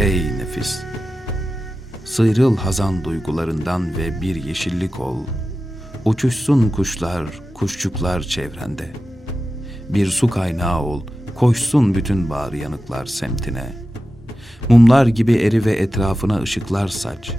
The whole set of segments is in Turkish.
ey nefis. Sıyrıl hazan duygularından ve bir yeşillik ol. Uçuşsun kuşlar, kuşçuklar çevrende. Bir su kaynağı ol, koşsun bütün bağrı yanıklar semtine. Mumlar gibi eri ve etrafına ışıklar saç.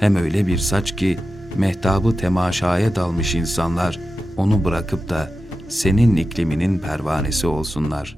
Hem öyle bir saç ki mehtabı temaşaya dalmış insanlar onu bırakıp da senin ikliminin pervanesi olsunlar.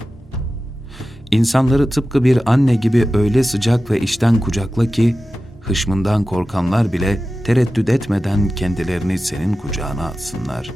İnsanları tıpkı bir anne gibi öyle sıcak ve işten kucakla ki hışmından korkanlar bile tereddüt etmeden kendilerini senin kucağına atsınlar.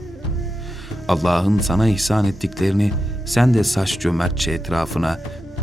Allah'ın sana ihsan ettiklerini sen de saç cömertçe etrafına,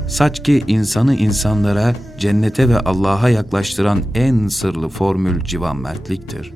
saç ki insanı insanlara, cennete ve Allah'a yaklaştıran en sırlı formül civan mertliktir.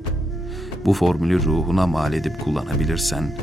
Bu formülü ruhuna mal edip kullanabilirsen,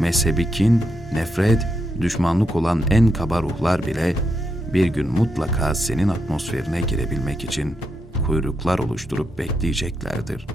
mezhebi kin, nefret, düşmanlık olan en kaba ruhlar bile bir gün mutlaka senin atmosferine girebilmek için kuyruklar oluşturup bekleyeceklerdir.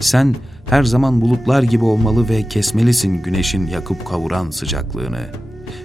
Sen her zaman bulutlar gibi olmalı ve kesmelisin güneşin yakıp kavuran sıcaklığını.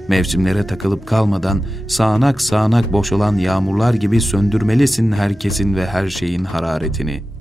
Mevsimlere takılıp kalmadan sağanak sağanak boşalan yağmurlar gibi söndürmelisin herkesin ve her şeyin hararetini.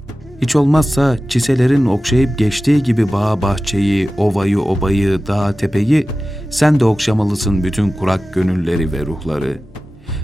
Hiç olmazsa çiselerin okşayıp geçtiği gibi bağ bahçeyi, ovayı obayı, dağ tepeyi sen de okşamalısın bütün kurak gönülleri ve ruhları.''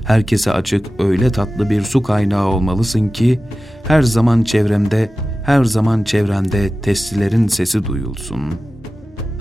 herkese açık öyle tatlı bir su kaynağı olmalısın ki her zaman çevremde, her zaman çevrende testilerin sesi duyulsun.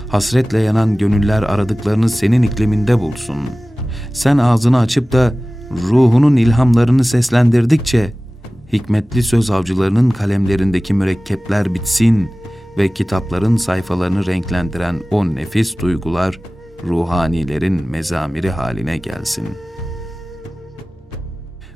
Hasretle yanan gönüller aradıklarını senin ikliminde bulsun. Sen ağzını açıp da ruhunun ilhamlarını seslendirdikçe hikmetli söz avcılarının kalemlerindeki mürekkepler bitsin ve kitapların sayfalarını renklendiren o nefis duygular ruhanilerin mezamiri haline gelsin.''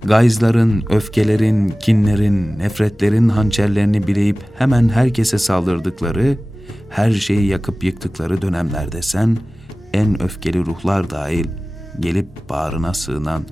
Gayzların, öfkelerin, kinlerin, nefretlerin hançerlerini bileyip hemen herkese saldırdıkları, her şeyi yakıp yıktıkları dönemlerde sen, en öfkeli ruhlar dahil gelip bağrına sığınan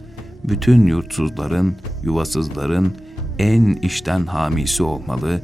bütün yurtsuzların, yuvasızların en işten hamisi olmalı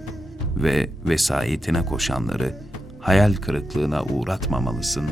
ve vesayetine koşanları hayal kırıklığına uğratmamalısın